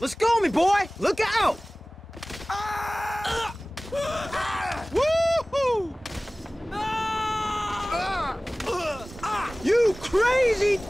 Let's go, me boy! Look out! Woohoo! You crazy!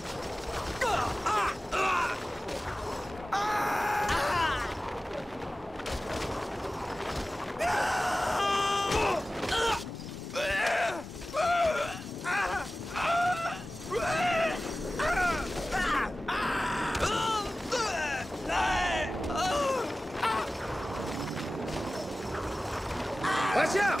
Watch out!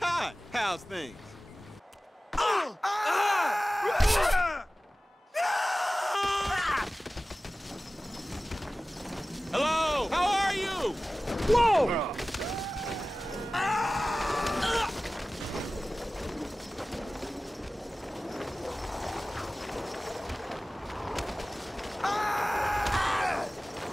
Hi, how's things?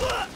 Ah,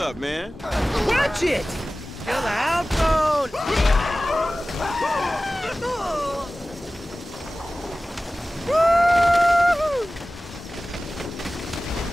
up, man? Watch it! Feel the outbound!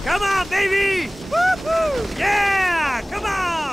Come on, baby! Yeah! Come on!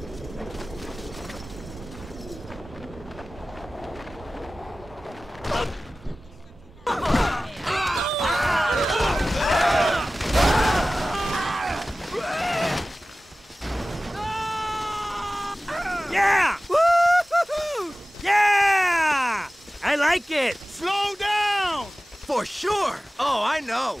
For sure! Oh, I know!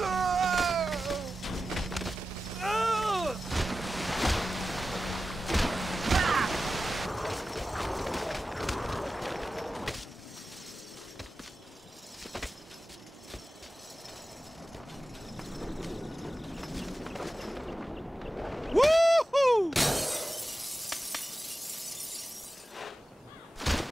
Ah!